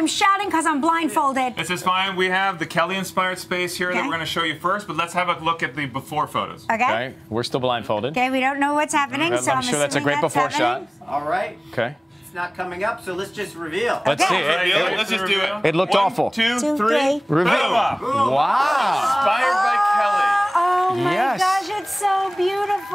I'm shouting because I'm blindfolded. This is fine. We have the Kelly inspired space here that we're going to show you first, but let's have a look at the before photos. Okay. Okay, we're still blindfolded. Okay, we don't know what's happening, I'm so I'm sure that's a assuming great before happening. shot. All right. Okay. It's not coming up, so let's just reveal. Let's Okay. see. It, Reveal. it- Let's just do it. it looked One, awful. Two, Two, three. three. Reveal. Boom. Wow. Inspired by Kelly. Oh, oh my Yes. gosh, it's so beautiful.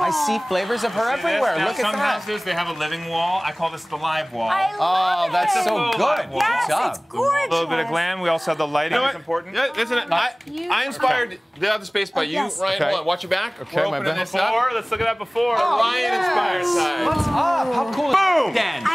I see flavors of her See everywhere. Now, Look at some that. houses they have a living wall. I call this the live wall. I Oh, that's it. so good. wall. Yes, Good job. it's gorgeous. A little bit of glam. We also have the lighting. You know That's what? important. Yeah, listen, I, I inspired the other space by Oh, you, yes. Ryan. Okay. Watch your back. Okay, We're my opening bad. this up. Before, let's look at that before. Oh, Ryan inspired side. What's up? How cool is Boom! Dan? I love it.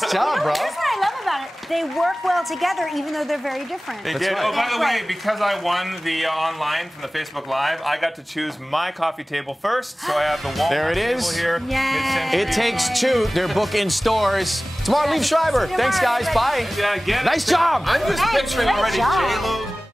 Nice job, bro. Here's what I love about it. They work well together, even though they're very different. They That's did. right. Oh, by the way, because I won the uh, online from the Facebook Live, I got to choose my coffee table first. So I have the Walmart There it is. table here. Yay. mid-century. It takes two. Their book in stores. Tomorrow, Liev Schreiber. See Thanks, tomorrow, guys. Bye. Yeah, get it. Nice job. I'm just Hey, picturing great already job. J-Lo